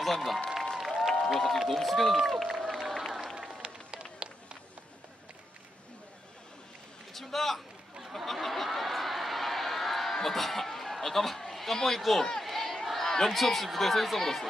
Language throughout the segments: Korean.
감사합니다. 뭐야 갑자기 너무 숙연해졌어. 미칩니다. 맞다. 아 깜빡 깜빡 잊고 염치 없이 무대에 서 있어 버렸어.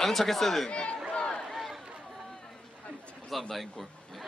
아는 척 했어야 되는데. 감사합니다 앵콜. 예.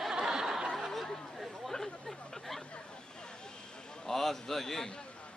아 진짜 이게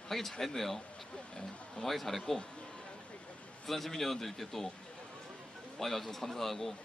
하긴 잘했네요. 예, 너무 하기 잘했고 부산 시민 여러분들 이렇게 또 많이 와주셔서 감사하고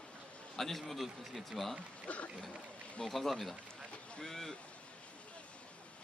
아니신 분도 계시겠지만 예, 너무 감사합니다. 그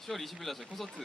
10월 20일 날 저희 콘서트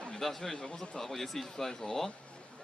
합니다. 10월 20일 콘서트 하고 예스 24에서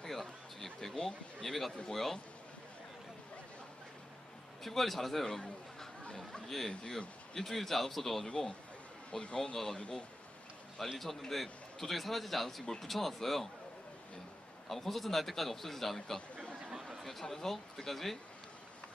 하게 저기 되고 예배가 되고요. 피부 관리 잘하세요 여러분. 예, 이게 지금 일주일째 안 없어져가지고 어제 병원 가가지고 난리 쳤는데 도저히 사라지지 않아서 뭘 붙여놨어요. 예, 아마 콘서트 날 때까지 없어지지 않을까 생각하면서 그때까지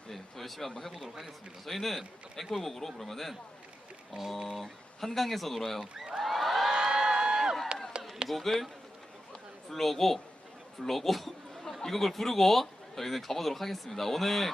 예, 더 열심히 한번 해보도록 하겠습니다. 저희는 앵콜곡으로 그러면은 어, 한강에서 놀아요. 이 곡을 불러고 불러고 이 곡을 부르고 저희는 가보도록 하겠습니다. 오늘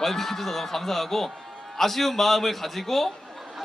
많이 봐주셔서 너무 감사하고 아쉬운 마음을 가지고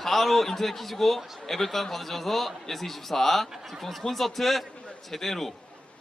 바로 인터넷 키시고 앱을 다운 받으셔서 예스24 기폰 콘서트 제대로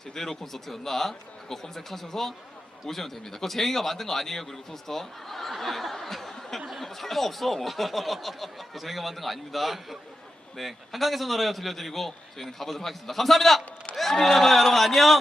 제대로 콘서트였나 그거 검색하셔서 오시면 됩니다. 그거 제이가 만든 거 아니에요. 그리고 포스터 예. 상관없어. 뭐. 그거 제이가 만든 거 아닙니다. 네 한강에서 놀아요 들려드리고 저희는 가보도록 하겠습니다. 감사합니다. 11년 봐요 여러분 안녕.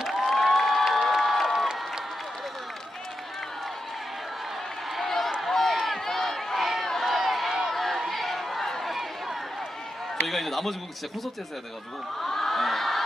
저희가 이제 나머지 곡 진짜 콘서트에서 해야 돼가지고 네.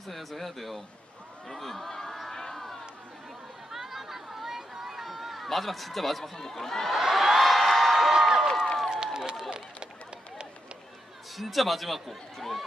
네 콘서트에서 해야 돼요. 여러분. 마지막 진짜 마지막 한 곡 그럼 진짜 마지막 곡 거예요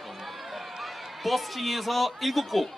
버스킹에서 일곱 곡.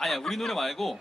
아니야 우리 노래 말고.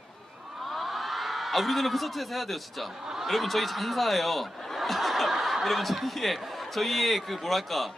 아 우리 노래 콘서트에서 해야 돼요 진짜. 여러분 저희 장사예요. 여러분 저희의 저희의 그 뭐랄까.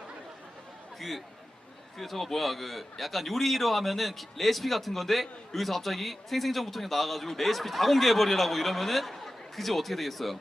그 그 저거 뭐야 그 약간 요리로 하면은 기- 레시피 같은 건데 여기서 갑자기 생생정보통에 나와가지고 레시피 다 공개해버리라고 이러면은 그 집 어떻게 되겠어요?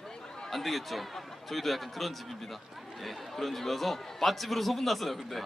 안 되겠죠. 저희도 약간 그런 집입니다. 예, 그런 집이어서 맛집으로 소문났어요. 근데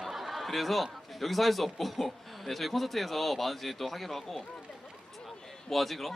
그래서 여기서 할 수 없고 네, 저희 콘서트에서 많은지 또 하기로 하고 뭐 하지 그럼?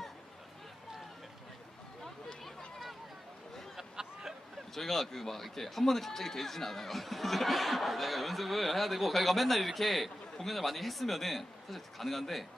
저희가 그 막 이렇게 한 번에 갑자기 되진 않아요. 저희가 연습을 해야 되고 저희가 맨날 이렇게 공연을 많이 했으면은 사실 가능한데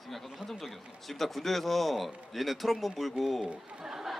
지금 약간 좀 한정적이어서 지금 다 군대에서 얘는 트럼본 불고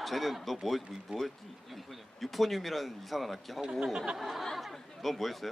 쟤는 너 뭐 뭐였지? 유포냐? 유포늄이라는 이상한 악기 하고 넌 뭐 했어요?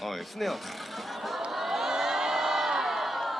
어, 예, 스네어.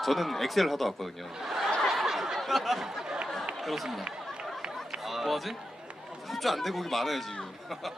저는 엑셀 하다 왔거든요. 그렇습니다. 아, 뭐 하지? 합주 안 되고 이 많아요 지금.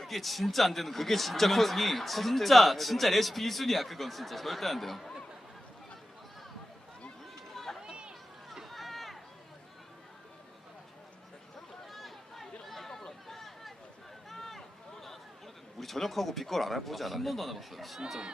그게 진짜 안 되는 거. 그게 진짜 콘- 공연중이 콘서트에서 진짜 진짜 레시피 1순위야 그건 진짜 절대 안 돼요. 우리 전역하고 빅걸 안 해보지 한 않았냐? 번도 안 해봤어요 진짜 로.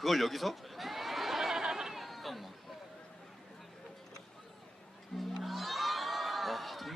그걸 여기서?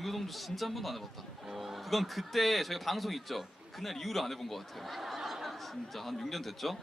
와 동교동도 진짜 한 번도 안 해봤다. 어, 그건 그때 저희 방송 있죠. 그날 이후로 안 해본 것 같아요. 진짜 한 6년 됐죠?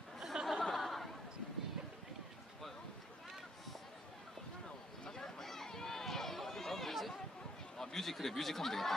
아 뮤직 그래 뮤직 하면 되겠다.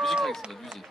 뮤직 하겠습니다 뮤직.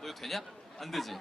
너 이거 되냐? 안 되지.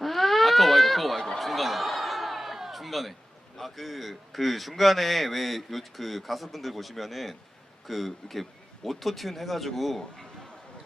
아 그거 말고 그거 말고 중간에 중간에 아그 그 중간에 왜 그 가수분들 보시면은 그 이렇게 오토 튠 해가지고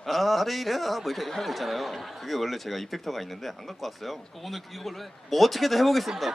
아리라 뭐 이렇게 하는 거 있잖아요. 그게 원래 제가 이펙터가 있는데 안 갖고 왔어요. 그럼 오늘 이걸로 해. 뭐 어떻게든 해보겠습니다.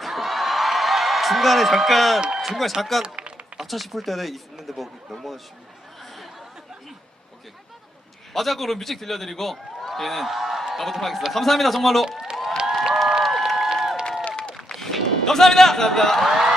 중간에 잠깐 중간 에 잠깐 아차 싶을 때는 있는데 뭐 넘어가시면 오케이. 마지막으로 뮤직 들려드리고 저희는 가보도록 하겠습니다. 감사합니다 정말로. 감사합니다. 감사합니다.